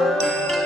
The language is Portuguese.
Música